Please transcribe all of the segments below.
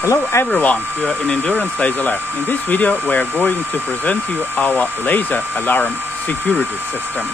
Hello everyone, we are in Endurance Laser Lab. In this video we are going to present you our laser alarm security system.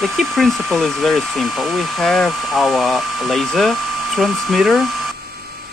The key principle is very simple. We have our laser transmitter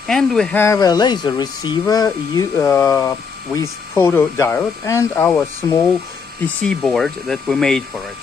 and we have a laser receiver uh, with photodiode and our small PC board that we made for it.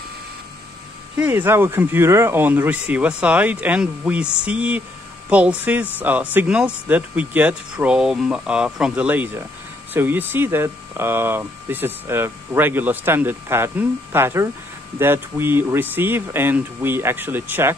Here is our computer on the receiver side and we see pulses, uh, signals that we get from, uh, from the laser. So you see that uh, this is a regular standard pattern, pattern that we receive and we actually check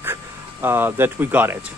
uh, that we got it.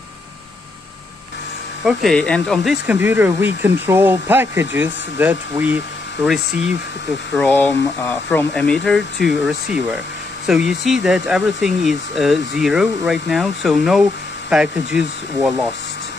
Okay, and on this computer we control packages that we receive from, uh, from emitter to receiver. So you see that everything is uh, zero right now, so no packages were lost.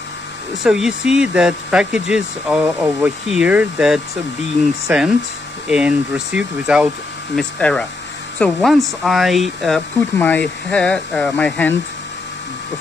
So you see that packages are over here that are being sent and received without miss error. So once I uh, put my, ha uh, my hand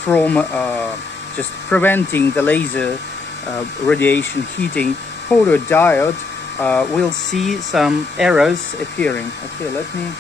from uh, just preventing the laser uh, radiation heating photodiode, uh, we'll see some errors appearing. Okay, let me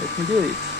let me do it.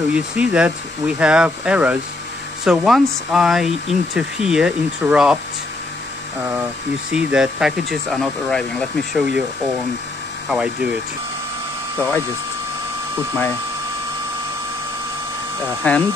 So you see that we have errors. So once I interfere, interrupt, uh, you see that packages are not arriving. Let me show you on how I do it. So I just put my uh, hand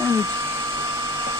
and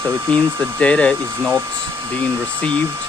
so it means the data is not being received.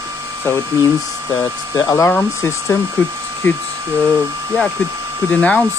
So it means that the alarm system could could uh, yeah could could announce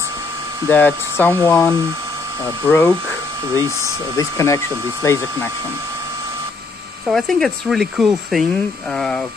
that someone broke this uh, this connection, this laser connection. So I think it's really cool thing, uh,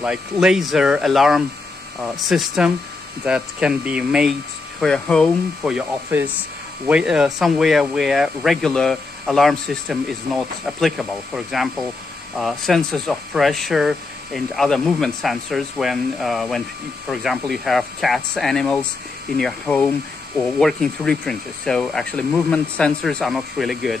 like laser alarm uh, system that can be made for your home, for your office, uh, somewhere where regular alarm system is not applicable. For example, uh, sensors of pressure and other movement sensors when, when, for example, you have cats, animals in your home or working 3D printers. So actually movement sensors are not really good.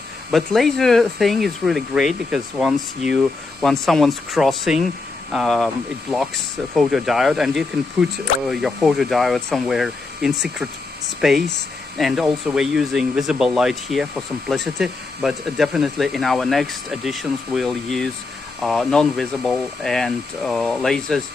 But laser thing is really great because once you, once someone's crossing, um, it blocks a photodiode and you can put uh, your photodiode somewhere in secret space and also we're using visible light here for simplicity but definitely in our next editions we'll use uh, non-visible and uh, lasers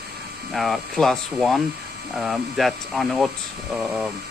uh, class 1 um, that are not um,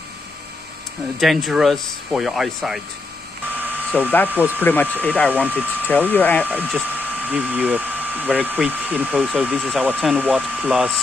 dangerous for your eyesight. So that was pretty much it I wanted to tell you. I, I just give you a very quick info. So this is our 10 watt plus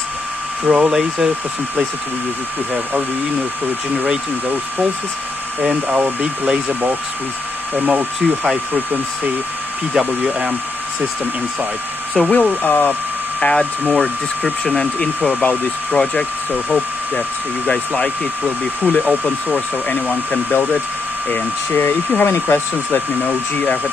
Pro laser. For simplicity we use it. We have Arduino for generating those pulses and our big laser box with MO2 high frequency PWM system inside. So we'll uh, add more description and info about this project. So hope that you guys like it. Will be fully open source so anyone can build it and share. If you have any questions, let me know. gf at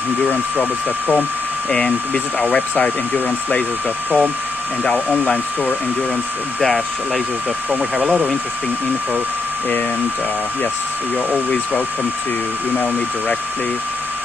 endurancerobots.com and visit our website endurancelasers.com and our online store endurance-lasers.com. We have a lot of interesting info and uh, yes, you're always welcome to email me directly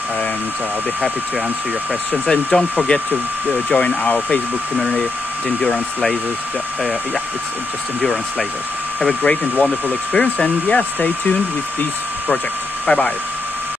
and uh, I'll be happy to answer your questions. And don't forget to uh, join our Facebook community, Endurance Lasers. Uh, yeah, it's just Endurance Lasers. Have a great and wonderful experience, and yeah, stay tuned with this project. Bye bye.